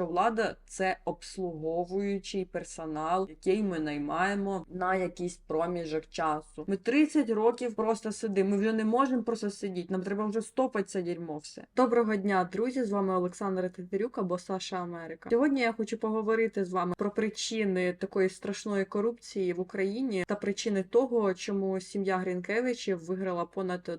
що влада це обслуговуючий персонал, який ми наймаємо на якийсь проміжок часу. Ми 30 років просто сидимо. Ми вже не можемо просто сидіти. Нам треба вже стопати це дерьмо все. Доброго дня, друзі! З вами Олександр Тетерюк або Саша Америка. Сьогодні я хочу поговорити з вами про причини такої страшної корупції в Україні та причини того, чому сім'я Грінкевичів виграла понад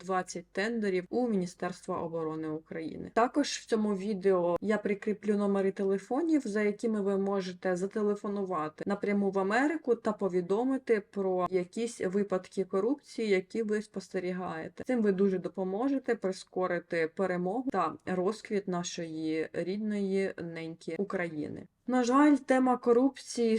20 тендерів у Міністерства оборони України. Також в цьому відео я прикріплю номери телефонів, за якими ви можете зателефонувати напряму в Америку та повідомити про якісь випадки корупції, які ви спостерігаєте. Цим ви дуже допоможете прискорити перемогу та розквіт нашої рідної неньки України. На жаль, тема корупції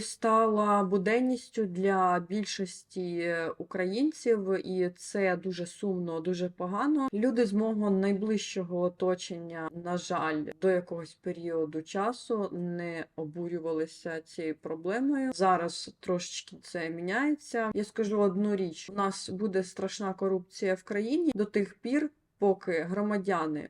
стала буденністю для більшості українців, і це дуже сумно, дуже погано. Люди з мого найближчого оточення, на жаль, до якогось періоду часу не обурювалися цією проблемою. Зараз трошечки це міняється. Я скажу одну річ: у нас буде страшна корупція в країні до тих пір. Поки громадяни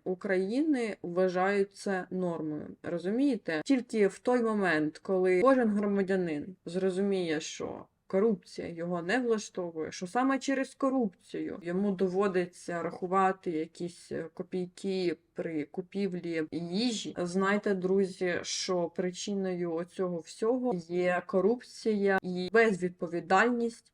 України вважають це нормою, розумієте? Тільки в той момент, коли кожен громадянин зрозуміє, що корупція його не влаштовує, що саме через корупцію йому доводиться рахувати якісь копійки при купівлі їжі. Знайте, друзі, що причиною цього всього є корупція і безвідповідальність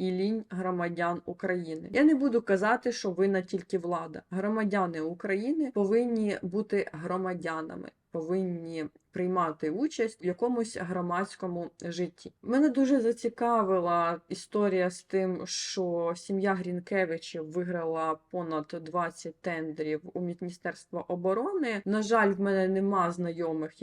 і лінь громадян України. Я не буду казати, що винна тільки влада. Громадяни України повинні бути громадянами, повинні приймати участь в якомусь громадському житті. Мене дуже зацікавила історія з тим, що сім'я Грінкевичів виграла понад 20 тендерів у Міністерства оборони. На жаль, в мене нема знайомих,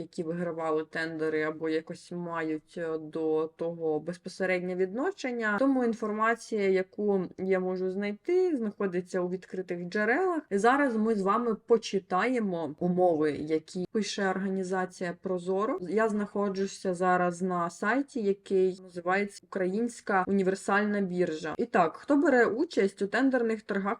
які вигравали тендери або якось мають е, до того безпосереднє відношення. Тому інформація, яку я можу знайти, знаходиться у відкритих джерелах. Зараз ми з вами почитаємо умови, які пише організація Прозоро. Я знаходжуся зараз на сайті, який називається Українська універсальна біржа. І так, хто бере участь у тендерних торгах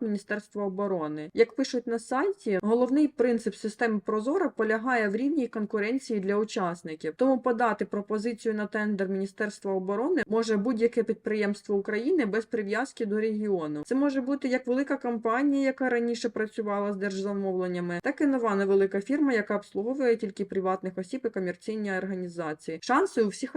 Міністерства оборони? Як пишуть на сайті, головний принцип системи Прозоро полягає в рівній конкуренції для учасників. Тому подати пропозицію на тендер Міністерства оборони може будь-яке підприємство України без прив'язки до регіону. Це може бути як велика компанія, яка раніше працювала з держзамовленнями, так і нова невелика фірма, яка обслуговує тільки приватних осіб і комерційні організації. Шанси у всіх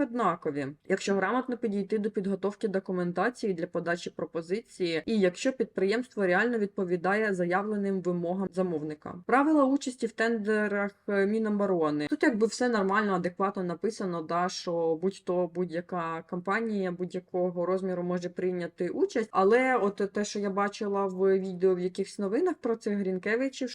однакові, якщо грамотно підійти до підготовки документації для подачі пропозиції, і якщо підприємство реально відповідає заявленим вимогам замовника. Правила участі в тендерах е, Міноборони. Тут якби все нормально, адекватно написано, да що будь-то будь-яка компанія будь-якого розміру може прийняти участь. Але от те, що я бачила в відео в якихось новинах про цих Грінкевичів,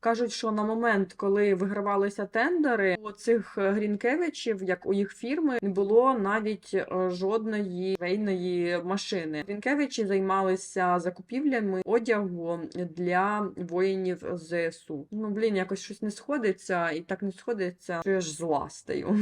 кажуть, що на момент, коли вигравалися тендери, у цих Грінкевичів, як у їх фірми, не було навіть е, жодної вейної машини. Грінкевичі займалися закупівлями одягу для воїнів ЗСУ. Ну блін, якось щось не сходиться, і так не сходиться, що я ж зла стаю.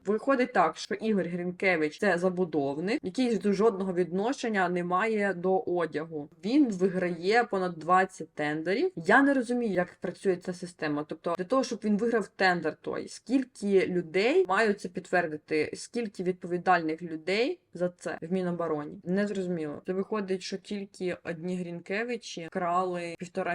Виходить так, що Ігор Грінкевич це забудовник, який до жодного відношення не має до одягу. Він виграє понад 20 тендерів. Я не розумію, як працює ця система. Тобто, для того, щоб він виграв тендер, той скільки людей мають це підтвердити, скільки відповідальних людей за це в Мінобороні. Не зрозуміло. Це виходить, що тільки одні Грінкевичі крали півтора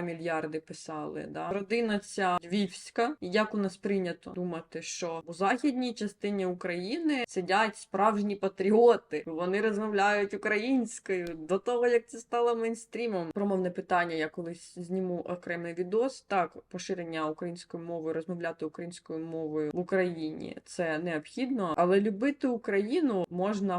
мільярди, писали. Да? Родина ця львівська. І як у нас прийнято думати, що у західній частині України сидять справжні патріоти, вони розмовляють українською до того, як це стало мейнстрімом. Промовне питання. Я колись зніму окремий відос. Так, поширення української мови, розмовляти українською мовою в Україні це необхідно, але любити Україну можна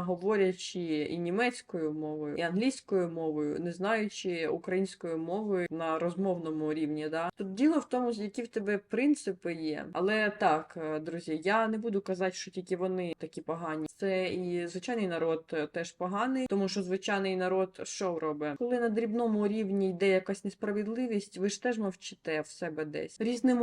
говорячи і німецькою мовою, і англійською мовою, не знаючи української мови на розмовному рівні. Да тут діло в тому, які в тебе принципи є. Але так, е, друзі, я не буду казати, що тільки вони такі погані. Це і звичайний народ е, теж поганий, тому що звичайний народ що робить? Коли на дрібному рівні йде якась несправедливість, ви ж теж мовчите в себе десь. Різним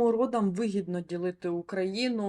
уродам вигідно ділити Україну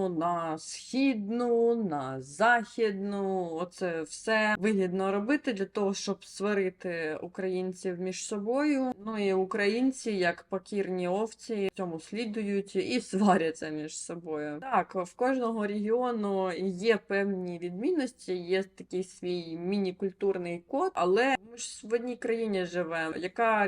на східну, на західну. Оце все вигідно робити для того, щоб сварити українців між собою. Ну і українці, як покірні овці, цьому слідують і сваряться між собою. Так, в кожного регіону є певні відмінності, є такий свій міні-культурний код, але ми ж в одній країні живемо. Яка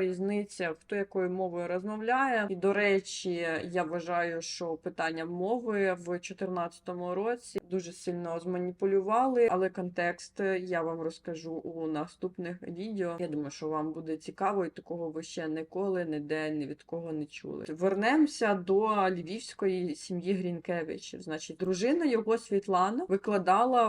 різниця, хто якою мовою розмовляє? І до речі, я вважаю, що питання мови в 2014 році дуже сильно зманіпулювали, але контекст я вам розкажу у наступних відео. Я думаю, що вам буде цікаво, і такого ви ще ніколи ніде ні від кого не чули. Вернемося до львівської сім'ї Грінкевичів. Значить, дружина його Світлана викладала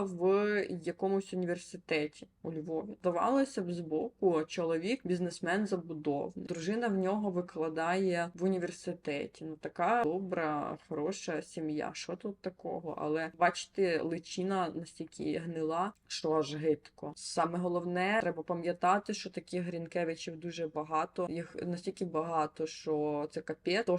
в якомусь університеті у Львові. Здавалося б, збоку чоловік, бізнесмен забудовник. Дружина в нього викладає в університеті. Ну така добра, хороша сім'я. Що тут такого? Але бачите, личина настільки гнила, що аж гидко. Саме головне, треба пам'ятати, що таких Грінкевичів дуже багато. Їх настільки багато, що це капець. То,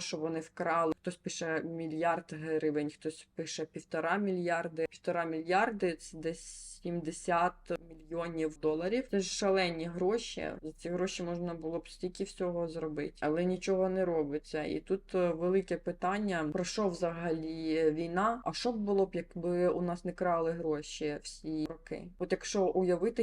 що вони вкрали. Хтось пише мільярд гривень, хтось пише півтора мільярди. Півтора мільярди це десь. 70 мільйонів доларів. Це ж шалені гроші. За ці гроші можна було б стільки всього зробити, але нічого не робиться. І тут е, велике питання: про що взагалі війна? А що б було б, якби у нас не крали гроші всі роки? От якщо уявити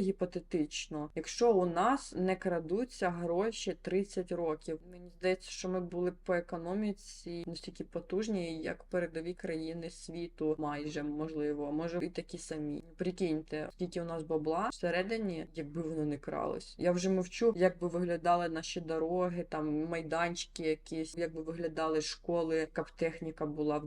гіпотетично, якщо у нас не крадуться гроші 30 років, мені здається, що ми були б по економіці настільки потужні, як передові країни світу, майже можливо, може і такі самі. Прикиньте, скільки у нас бабла всередині, якби воно не кралось. Я вже мовчу, як би виглядали наші дороги, там майданчики, якісь, як би виглядали школи, яка б техніка була в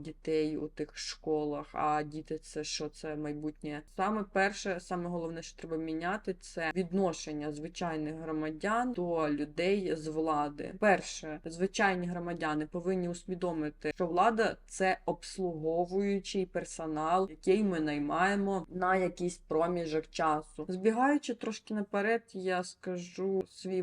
дітей у тих школах. А діти, це що це майбутнє? Саме перше, саме головне, що треба міняти, це відношення звичайних громадян до людей з влади. Перше, звичайні громадяни повинні усвідомити, що влада це обслуговуючий персонал, який ми наймаємо на якийсь проміжок часу. Збігаючи трошки наперед, я скажу свій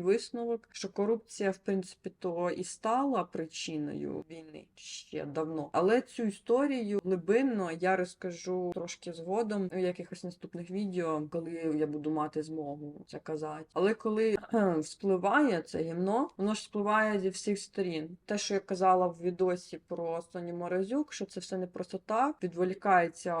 висновок, що корупція, в принципі, то і стала причиною війни ще давно. Але цю історію глибинно я розкажу трошки згодом у якихось наступних відео, коли я буду мати змогу це казати. Але коли вспливає це гімно, воно ж впливає зі всіх сторін. Те, що я казала в відосі про Соні Морозюк, що це все не просто так, відволікається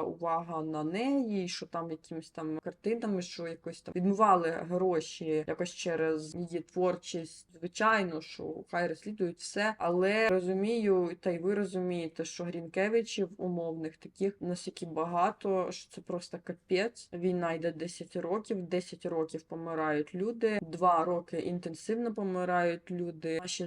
увага на неї, що там якимось там картинами, що якось там відмивали гроші якось через її творчість. Звичайно, що хай розслідують все, але розумію, та й ви розумієте, що Грінкевичів умовних таких настільки багато, що це просто капець. Війна йде 10 років, 10 років помирають люди, 2 роки інтенсивно помирають люди. Наші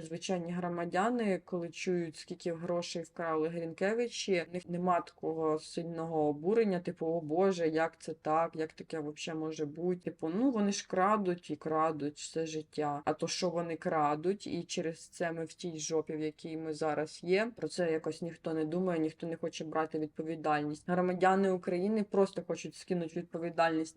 звичайні громадяни, коли чують, скільки грошей вкрали Грінкевичі, в них нема такого сильного обурення, типу, о Боже, як це так, як таке взагалі може бути? Типу, ну вони ж крадуть і крадуть все життя. А то, що вони крадуть, і через це ми в тій жопі, в якій ми зараз є, про це якось ніхто не думає, ніхто не хоче брати відповідальність. Громадяни України просто хочуть скинути відповідальність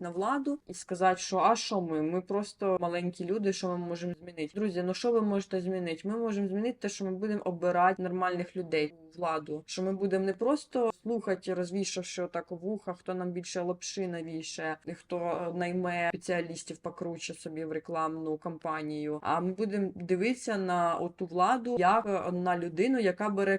на владу і сказати, що а що ми? Ми просто маленькі люди, що ми можемо змінити. Друзі, ну що ви можете змінити? Ми можемо змінити те, що ми будемо обирати нормальних людей у владу. Що ми будемо не просто слухати, розвішавши отак вуха, хто нам більше лапши навіше, хто е, найме спеціалістів покруче собі в рекламну кампанію. А ми будемо дивитися на оту владу як е, на людину, яка бере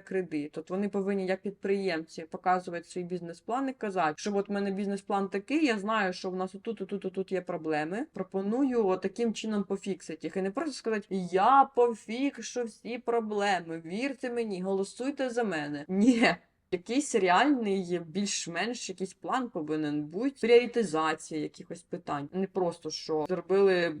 кредит. От вони повинні, як підприємці, показувати свій бізнес-план і казати, що от в мене бізнес-план такий, я знаю, що в нас отут, отут, отут є проблеми. Пропоную таким чином пофіксити їх. І не просто сказати, я пофікшу всі проблеми. Вірте мені, голосуйте за мене. Ні. Якийсь реальний, більш-менш якийсь план повинен бути пріоритизація якихось питань. Не просто що зробили,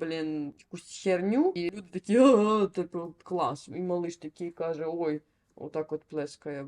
блін, якусь херню, і люди такі, а, типу, клас. І малиш такий каже, ой, отак от плескає.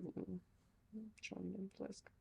Чому він плескає?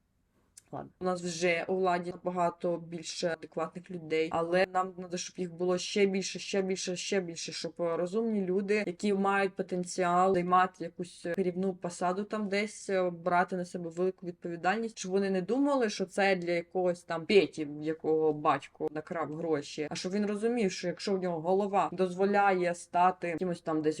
Ладно. У нас вже у владі набагато більше адекватних людей, але нам треба, щоб їх було ще більше, ще більше, ще більше, щоб розумні люди, які мають потенціал займати якусь керівну посаду там десь, е, брати на себе велику відповідальність, щоб вони не думали, що це для якогось там Петі, якого батько накрав гроші, а щоб він розумів, що якщо в нього голова дозволяє стати якимось там десь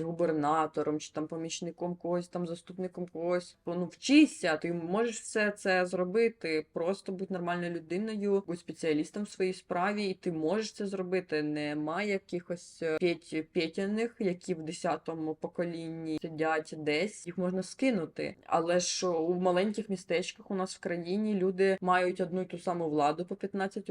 губернатором чи там помічником когось, там заступником когось, ну вчися, ти можеш все це зробити. Просто будь нормальною людиною, будь спеціалістом в своїй справі, і ти можеш це зробити. Немає якихось е, п'ять п'ятяних, які в десятому поколінні сидять десь, їх можна скинути. Але ж у маленьких містечках у нас в країні люди мають одну й ту саму владу по 15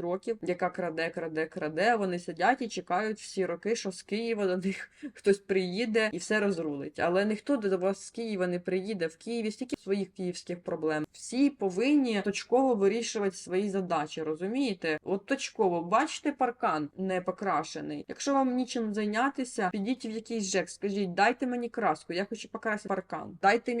років, яка краде, краде, краде. Вони сидять і чекають всі роки, що з Києва до них хтось приїде і все розрулить. Але ніхто до вас з Києва не приїде. В Києві стільки своїх київських проблем. Всі повинні точково вирішувати свої задачі. Розумієте? От точково бачите паркан не покрашений. Якщо вам нічим зайнятися, підіть в якийсь ЖЕК, скажіть, дайте мені краску, я хочу покрасити паркан. Дайте їм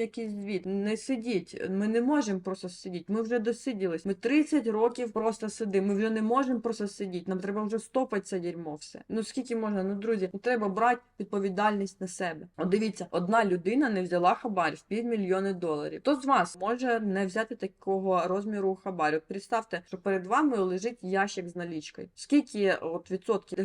якийсь звіт. Не сидіть. Ми не можемо просто сидіти. Ми вже досиділись. Ми 30 років просто сидимо. Ми вже не можемо просто сидіти. Нам треба вже стопати це дерьмо все. Ну скільки можна? Ну друзі, ну треба брати відповідальність на себе. От дивіться, одна людина не взяла хабар в півмільйони доларів. Хто з вас може не взяти такого розміру хабарю? От представте, що перед вами лежить ящик з налічкою. Скільки от відсотків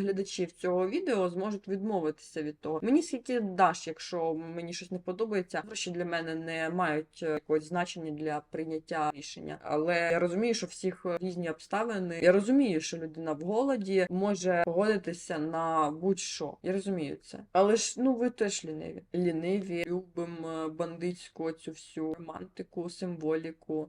глядачів цього відео зможуть відмовитися від того? Мені скільки даш, якщо мені щось не подобається, гроші для мене не мають е, якогось значення для прийняття рішення. Але я розумію, що всіх різні обставини. Я розумію, що людина в голоді може погодитися на будь-що. Я розумію це. Але ж ну ви теж ліниві. Ліниві, любимо бандитську цю всю романтику, символіку,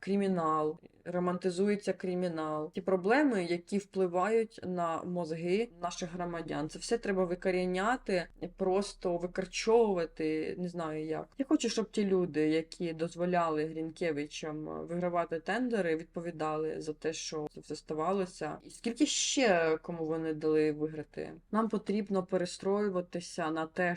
кримінал. Романтизується кримінал, ті проблеми, які впливають на мозги наших громадян. Це все треба викоріняти, просто викорчовувати. Не знаю як. Я хочу, щоб ті люди, які дозволяли Грінкевичам вигравати тендери, відповідали за те, що це все ставалося. І скільки ще кому вони дали виграти? Нам потрібно перестроюватися на те,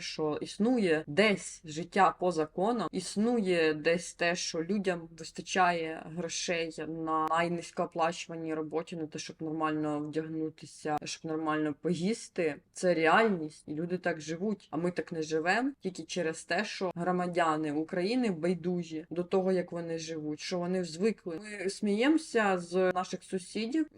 що існує десь життя по законам, існує десь те, що людям вистачає грошей на найнизькооплачуваній роботі, на те, щоб нормально вдягнутися, щоб нормально поїсти. Це реальність, і люди так живуть. А ми так не живемо тільки через те, що громадяни України байдужі до того, як вони живуть, що вони звикли. Ми сміємося з наших сусідів,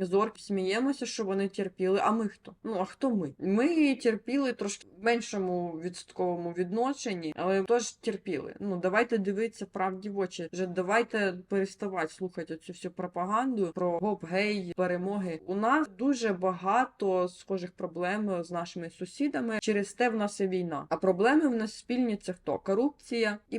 з орків сміємося, що вони терпіли. А ми хто? Ну а хто ми? Ми терпіли трошки в меншому відсотковому відношенні, але теж терпіли. Ну давайте дивитися правді в очі. Вже давайте переставати слухати оцю всю пропаганду про гоп, гей, перемоги. У нас дуже багато схожих проблем з нашими сусідами. Через те в нас і війна. А проблеми в нас спільні це хто? Корупція і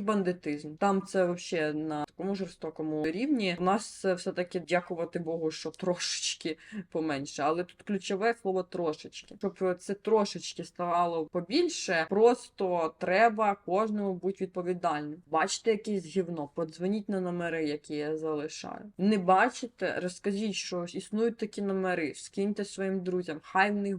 бандитизм. Там це взагалі на такому жорстокому рівні. У нас все таки дякувати Богу, що трошечки поменше. Але тут ключове слово трошечки. Щоб це трошечки ставало побільше, просто треба кожному бути відповідальним. Бачите якесь гівно, подзвоніть на номери, які я залишаю. Не бачите, розкажіть, що існують такі номери, скиньте своїм друзям, хай в них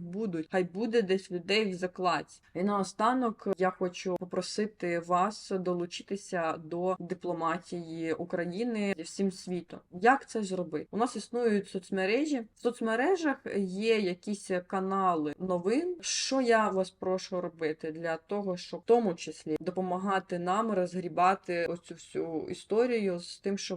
будуть, хай буде десь людей в закладці. І наостанок я хочу попросити вас долучитися до дипломатії України зі всім світом. Як це зробити? У нас існують соцмережі. В соцмережах є якісь канали новин. Що я вас прошу робити для того, щоб в тому числі допомагати нам розгрібати ось цю всю історію з тим, що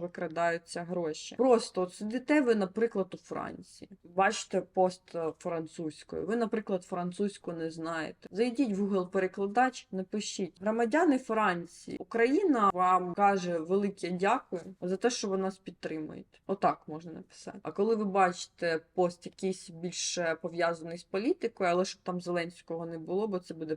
викрадаються гроші. Просто от сидите ви, наприклад, у Франції, бачите пост французькою. Ви, наприклад, французьку не знаєте. Зайдіть в Google перекладач, напишіть громадяни Франції. Україна вам каже велике дякую за те, що ви нас підтримуєте. Отак можна написати. А коли ви бачите пост якийсь більш пов'язаний з політикою, але щоб там Зеленського не було, бо це буде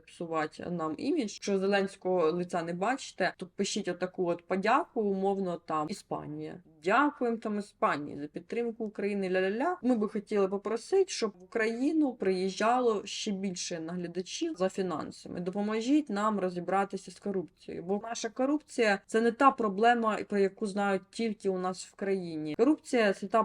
псувати нам імідж. Якщо Зеленського лиця не бачите, то пишіть отаку от подяку, умовно там Іспанія. Дякуємо там Іспанії за підтримку України. Ля-ля-ля. Ми би хотіли попросити, щоб в Україну приїжджало ще більше наглядачів за фінансами. Допоможіть нам розібратися з корупцією. Бо наша корупція це не та проблема, про яку знають тільки у нас в країні. Корупція це та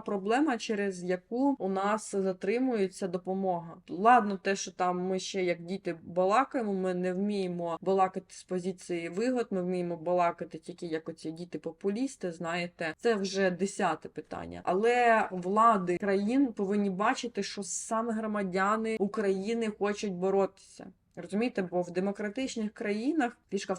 проблема, через яку у нас затримується допомога. Ладно, те, що там ми ще як діти балакаємо, ми не вміємо балакати з позиції вигод. Ми вміємо балакати тільки як оці діти-популісти. Знаєте, це вже 10 десяте питання. Але влади країн повинні бачити, що саме громадяни України хочуть боротися. Розумієте, бо в демократичних країнах фішка в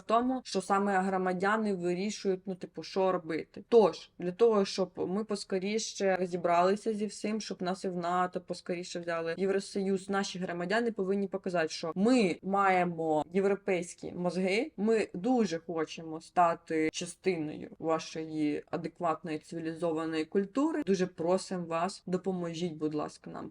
тому, що саме громадяни вирішують, ну типу, що робити. Тож для того, щоб ми поскоріше розібралися зі всім, щоб нас і в НАТО поскоріше взяли Євросоюз, наші громадяни повинні показати, що ми маємо європейські мозги. Ми дуже хочемо стати частиною вашої адекватної цивілізованої культури. Дуже просимо вас, допоможіть, будь ласка, нам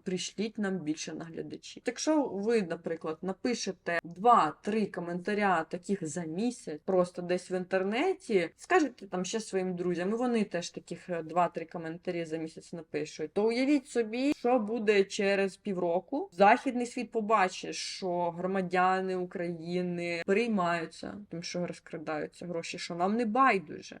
прийшліть нам більше наглядачів. Так що ви, наприклад, напишете два-три коментаря таких за місяць, просто десь в інтернеті, скажете там ще своїм друзям, і вони теж таких е, два-три коментарі за місяць напишуть. То уявіть собі, що буде через півроку. Західний світ побачить, що громадяни України переймаються тим, що розкрадаються гроші, що нам не байдуже,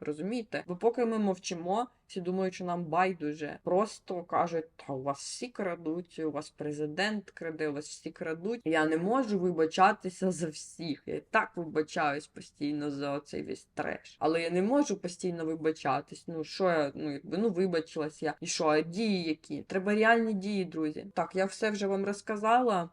розумієте? Бо поки ми мовчимо. Всі думають, що нам байдуже. Просто кажуть, та у вас всі крадуть, у вас президент краде, у вас всі крадуть. Я не можу вибачатися за всіх. Я і так вибачаюсь постійно за цей весь треш. Але я не можу постійно вибачатись. Ну що я, ну якби ну вибачилась я. І що, а дії які? Треба реальні дії, друзі. Так, я все вже вам розказала.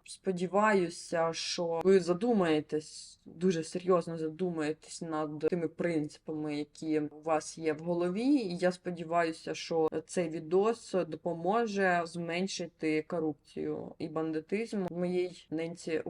Сподіваюся, що ви задумаєтесь. Дуже серйозно задумаєтесь над тими принципами, які у вас є в голові. І я сподіваюся, що цей відос допоможе зменшити корупцію і бандитизм в моїй ненці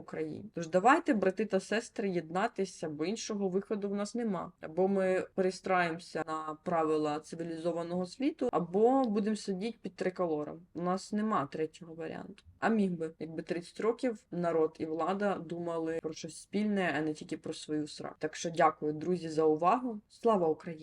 Тож давайте, брати та сестри, єднатися, бо іншого виходу в нас нема. Або ми перестраємося на правила цивілізованого світу, або будемо сидіти під триколором. У нас нема третього варіанту. А міг би, якби 30 років народ і влада думали про щось спільне, а не тільки про свою сраку. Так що дякую, друзі, за увагу. Слава Україні!